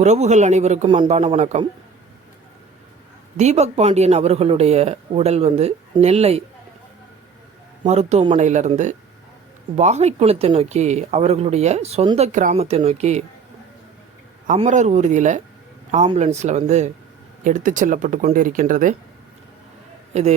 உறவுகள் அனைவருக்கும் அன்பான வணக்கம். தீபக் பாண்டியன் அவர்களுடைய உடல் வந்து நெல்லை மருத்துவமனையிலிருந்து வாகைக்குளத்தை நோக்கி அவர்களுடைய சொந்த கிராமத்தை நோக்கி அமரர் ஊர்தியில் ஆம்புலன்ஸில் வந்து எடுத்து செல்லப்பட்டு கொண்டு இருக்கின்றது இது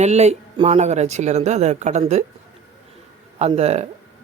நெல்லை மாநகராட்சியிலிருந்து அதை கடந்து அந்த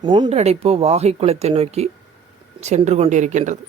மூன்றடைப்பு வாகைக்குளத்தை நோக்கி சென்று கொண்டிருக்கின்றது.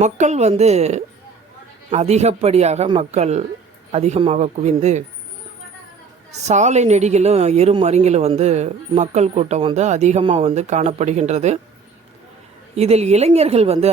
மக்கள் வந்து அதிகப்படியாக மக்கள் அதிகமாக குவிந்து சாலை நெடிகளும் இரு மருங்கிலும் வந்து மக்கள் கூட்டம் வந்து அதிகமாக வந்து காணப்படுகின்றது. இதில் இளைஞர்கள் வந்து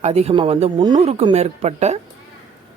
அதிகமாக வந்து முந்நூறுக்கும் மேற்பட்ட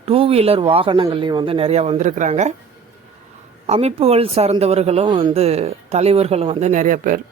டூ வீலர் வாகனங்கள்லையும் வந்து நிறையா வந்திருக்கிறாங்க. அமைப்புகள் சார்ந்தவர்களும் வந்து தலைவர்களும் வந்து நிறைய பேர்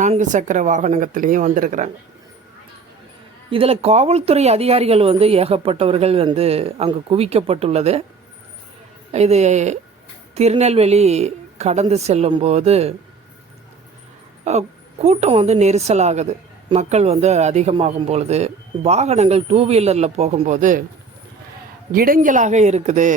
நான்கு சக்கர வாகனத்துலேயும் வந்திருக்கிறாங்க. இதில் காவல்துறை அதிகாரிகள் வந்து ஏகப்பட்டவர்கள் வந்து அங்கு குவிக்கப்பட்டுள்ளது. இது திருநெல்வேலி கடந்து செல்லும்போது கூட்டம் வந்து நெரிசலாகுது. மக்கள் வந்து அதிகமாகும் பொழுது வாகனங்கள் டூ வீலரில் போகும்போது இடைஞ்சலாக இருக்குது.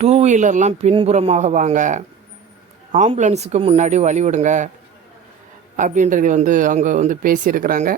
டூ வீலர்லாம் பின்புறமாக வாங்க ஆம்புலன்ஸுக்கு முன்னாடி வழிவிடுங்க அப்படின்றது வந்து அங்கே வந்து பேசியிருக்கிறாங்க.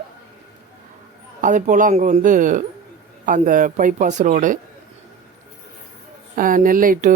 அதே போல் அங்கே வந்து அந்த பைபாஸ் ரோடு நெல்லை டு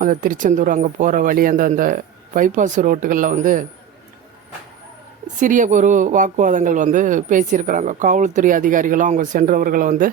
அந்த திருச்செந்தூர் அங்கே போகிற வழி அந்த அந்த பைபாஸ் ரோட்டுகளில் வந்து சிறிய ஒரு வாக்குவாதங்கள் வந்து பேசியிருக்கிறாங்க. காவல்துறை அதிகாரிகளும் அவங்க சென்றவர்களை வந்து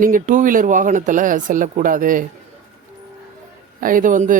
நீங்கள் டூ வீலர் வாகனத்தில் செல்லக்கூடாது. இது வந்து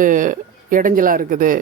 இடைஞ்சலாக இருக்குது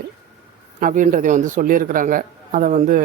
அப்படின்றதை வந்து சொல்லியிருக்கிறாங்க. அதை வந்து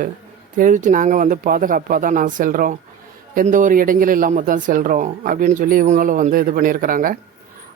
தெரிவித்து நாங்கள் வந்து பாதுகாப்பாக தான் நாங்கள் செல்கிறோம் எந்த ஒரு இடைஞ்சலும் இல்லாமல் தான் செல்கிறோம் அப்படின்னு சொல்லி இவங்களும் வந்து இது பண்ணியிருக்கிறாங்க.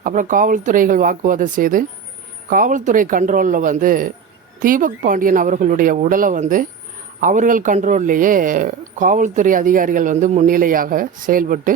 அப்புறம் காவல்துறைகள் வாக்குவாதம் செய்து காவல்துறை கண்ட்ரோலில் வந்து தீபக் பாண்டியன் அவர்களுடைய உடலை வந்து அவர்கள் கண்ட்ரோல்லையே காவல்துறை அதிகாரிகள் வந்து முன்னிலையாக செயல்பட்டு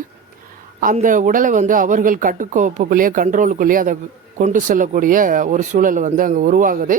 அந்த உடலை வந்து அவர்கள் கட்டுக்கோப்புக்குள்ளேயே கண்ட்ரோலுக்குள்ளேயே அதை கொண்டு செல்லக்கூடிய ஒரு சூழல் வந்து அங்கே உருவாகுது.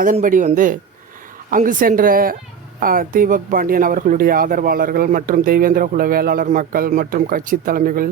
அதன்படி வந்து அங்கு சென்ற தீபக் பாண்டியன் அவர்களுடைய ஆதரவாளர்கள் மற்றும் தெய்வேந்திர குல வேளாளர் மக்கள் மற்றும் கட்சி தலைமைகள்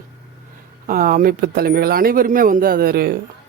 அமைப்பு தலைமைகள் அனைவருமே வந்து அது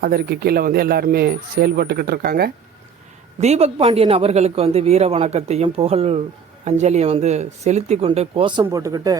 அதற்கு கீழே வந்து எல்லாருமே செயல்பட்டுக்கிட்டு இருக்காங்க. தீபக் பாண்டியன் அவர்களுக்கு வந்து வீர வணக்கத்தையும் புகழ் அஞ்சலியை வந்து செலுத்தி கொண்டு கோஷம் போட்டுக்கிட்டு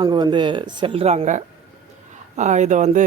அங்கே வந்து செல்கிறாங்க இதை வந்து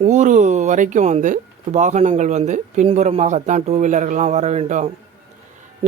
ஊர் வரைக்கும் வந்து வாகனங்கள் வந்து பின்புறமாகத்தான் டூ வீலர்கள்லாம் வர வேண்டும்.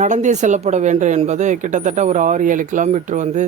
நடந்தே செல்லப்பட வேண்டும் என்பது கிட்டத்தட்ட ஒரு ஆறு ஏழு கிலோமீட்டர் வந்து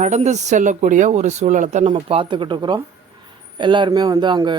நடந்து செல்லக்கூடிய ஒரு சூழலை தான் நம்ம பார்த்துக்கிட்டு இருக்கிறோம். எல்லாருமே வந்து அங்கே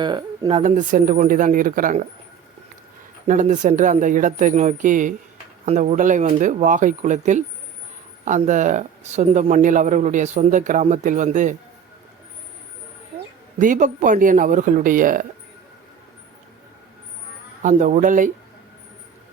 நடந்து சென்று கொண்டு தான் இருக்கிறாங்க. நடந்து சென்று அந்த இடத்தை நோக்கி அந்த உடலை வந்து வாகை குளத்தில் அந்த சொந்த மண்ணில் அவர்களுடைய சொந்த கிராமத்தில் வந்து தீபக் பாண்டியன் அவர்களுடைய அந்த உடலை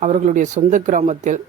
அவர்களுடைய சொந்த கிராமத்தில்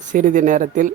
சிறிது நேரத்தில்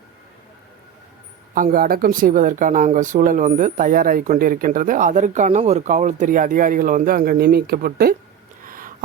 அங்கு அடக்கம் செய்வதற்கான அங்கே சூழல் வந்து தயாராகி கொண்டிருக்கின்றது. அதற்கான ஒரு காவல்துறை அதிகாரிகள் வந்து அங்கே நியமிக்கப்பட்டு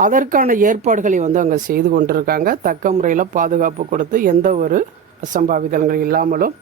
அதற்கான ஏற்பாடுகளை வந்து அங்கே செய்து கொண்டிருக்காங்க. தக்க முறையில் பாதுகாப்பு கொடுத்து எந்த ஒரு அசம்பாவிதங்கள் இல்லாமலும்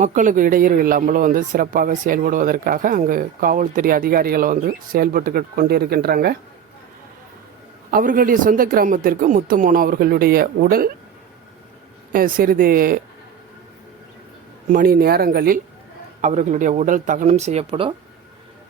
மக்களுக்கு இடையூறு இல்லாமலும் வந்து சிறப்பாக செயல்படுவதற்காக அங்கு காவல்துறை அதிகாரிகள் வந்து செயல்பட்டு கொண்டிருக்கின்றாங்க. அவர்களுடைய சொந்த கிராமத்திற்கு முத்தமோன் அவர்களுடைய உடல் சிறிது மணி நேரங்களில் அவர்களுடைய உடல் தகனம் செய்யப்படும்.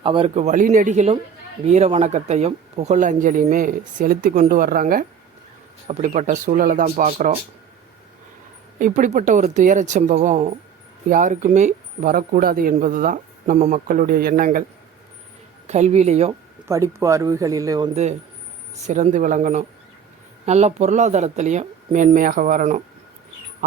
அவருக்கு வழிநடிகளும் வீர வணக்கத்தையும் புகழ் அஞ்சலியுமே செலுத்தி கொண்டு வர்றாங்க. அப்படிப்பட்ட சூழலை தான் பார்க்குறோம். இப்படிப்பட்ட ஒரு துயரச் சம்பவம் யாருக்குமே வரக்கூடாது என்பது தான் நம்ம மக்களுடைய எண்ணங்கள். கல்வியிலையும் படிப்பு அறிவுகளிலும் வந்து சிறந்து விளங்கணும். நல்ல பொருளாதாரத்திலையும் மேன்மையாக வரணும்.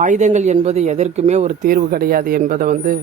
ஆயுதங்கள் என்பது எதற்குமே ஒரு தீர்வு கிடையாது என்பதை வந்து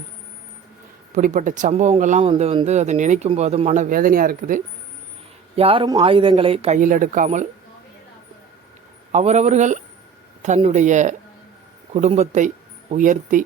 இப்படிப்பட்ட சம்பவங்கள்லாம் வந்து வந்து அதை நினைக்கும் போது மன வேதனையாக இருக்குது. யாரும் ஆயுதங்களை கையில் எடுக்காமல் அவரவர்கள் தன்னுடைய குடும்பத்தை உயர்த்தி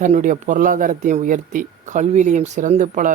தன்னுடைய பொருளாதாரத்தையும் உயர்த்தி கல்வியிலையும் சிறந்து பல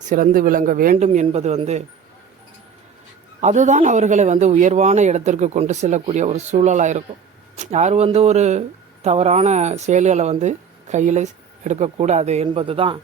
சிறந்து விளங்க வேண்டும் என்பது வந்து அதுதான் அவர்களை வந்து உயர்வான இடத்திற்கு கொண்டு செல்லக்கூடிய ஒரு சூழலாக இருக்கும். யார் வந்து ஒரு தவறான செயல்களை வந்து கையில் எடுக்கக்கூடாது என்பது தான்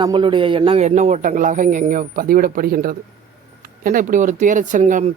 நம்மளுடைய எண்ண எண்ண ஓட்டங்களாக இங்கே இங்கே பதிவிடப்படுகின்றது. ஏன்னா இப்படி ஒரு துயர சங்கம்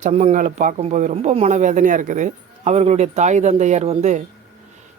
பார்க்கும்போது ரொம்ப மனவேதனையாக இருக்குது. அவர்களுடைய தாய் தந்தையார் வந்து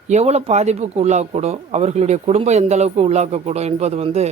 எவ்வளோ பாதிப்புக்கு உள்ளாகக்கூடும் அவர்களுடைய குடும்பம் எந்த அளவுக்கு உள்ளாக்கக்கூடும் என்பது வந்து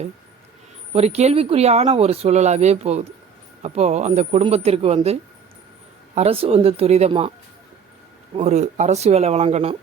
ஒரு கேள்விக்குறியான ஒரு சூழலாகவே போகுது. அப்போது அந்த குடும்பத்திற்கு வந்து அரசு வந்து துரிதமாக ஒரு அரசு வேலை வழங்கணும்.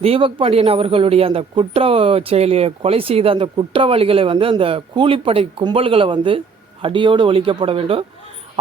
தீபக் பாண்டியன் அவர்களுடைய அந்த குற்ற செயலியை கொலை செய்த அந்த குற்றவாளிகளை வந்து அந்த கூலிப்படை கும்பல்களை வந்து அடியோடு ஒழிக்கப்பட வேண்டும்.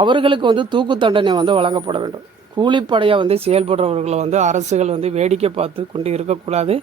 அவர்களுக்கு வந்து தூக்கு தண்டனை வந்து வழங்கப்பட வேண்டும். கூலிப்படையாக வந்து செயல்படுறவர்களை வந்து அரசுகள் வந்து வேடிக்கை பார்த்து கொண்டு இருக்கக்கூடாது.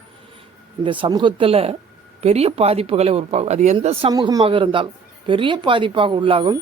இந்த சமூகத்தில் பெரிய பாதிப்புகளை உருவாகும் அது எந்த சமூகமாக இருந்தாலும் பெரிய பாதிப்பாக உள்ளாகும்.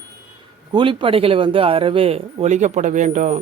கூலிப்படைகளை வந்து அறவே ஒழிக்கப்பட வேண்டும்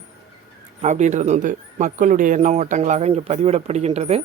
அப்படின்றது வந்து மக்களுடைய எண்ண ஓட்டங்களாக இங்கே பதிவிடப்படுகின்றது.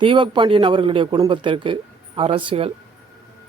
தீபக் பாண்டியன் அவர்களுடைய குடும்பத்திற்கு அரசுகள்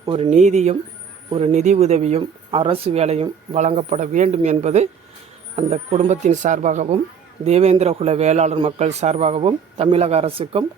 ஒரு நீதியும் ஒரு நிதி உதவியும் அரசு வேலையும் வழங்கப்பட வேண்டும் என்பது அந்த குடும்பத்தின் சார்பாகவும் தேவேந்திரகுல வேளாளர் மக்கள் சார்பாகவும் தமிழக அரசுக்கும்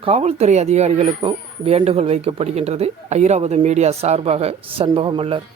காவல்துறை அதிகாரிகளுக்கும் வேண்டுகோள் வைக்கப்படுகின்றது. ஐராவது மீடியா சார்பாக சண்முகமல்லர்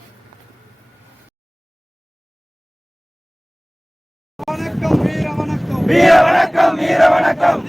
வணக்கம் வீர வணக்கம் வீர வணக்கம் வீர வணக்கம்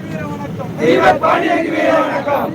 வீர வணக்கம் தீபக் பாண்டியன் வீர வணக்கம்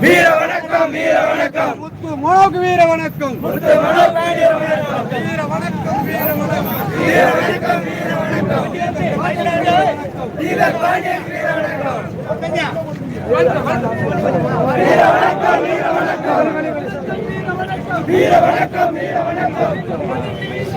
வீர வணக்கம் வீர வணக்கம் முத்து மனோக் வீர வணக்கம் முத்து மனோக் வீர வணக்கம் வீர வணக்கம் வீர வணக்கம் வீர வணக்கம் வீர வணக்கம் வீர வணக்கம் வீர வணக்கம் வீர வணக்கம் வீர வணக்கம் வீர வணக்கம் வீர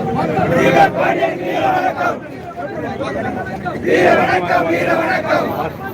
வணக்கம் வீர வணக்கம் வீர வணக்கம்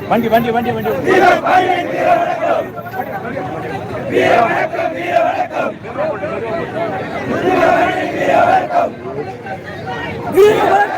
வண்டி வண்டி வண்டி வண்டி. தீபக்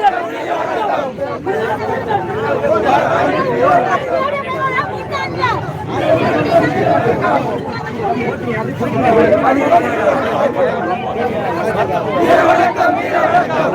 வீர வணக்கம் வீர வணக்கம்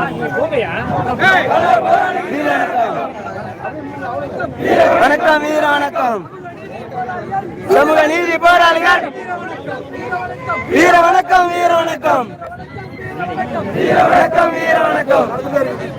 வணக்கம் வீர வணக்கம். சமூக நீதி போராளிகள். வீர வணக்கம் வீர வணக்கம். வீர வணக்கம் வீர வணக்கம். சமூக நீதி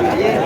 போராளிகள்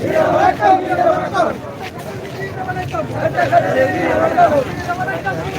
வீர வணக்கம் வீர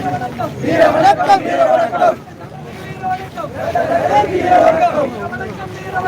வணக்கம் வீர வணக்கம் வீர வணக்கம்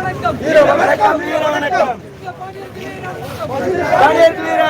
అంతేనా வீர வணக்கம் வீர வணக்கம் வீர வணக்கம் வீர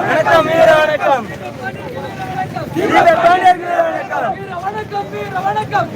வணக்கம் வீர வணக்கம் வணக்கம் வீர வணக்கம்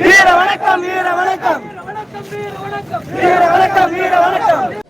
வீர வணக்கம் வீர வணக்கம் வீர வணக்கம் வீர வணக்கம் வீர வணக்கம்.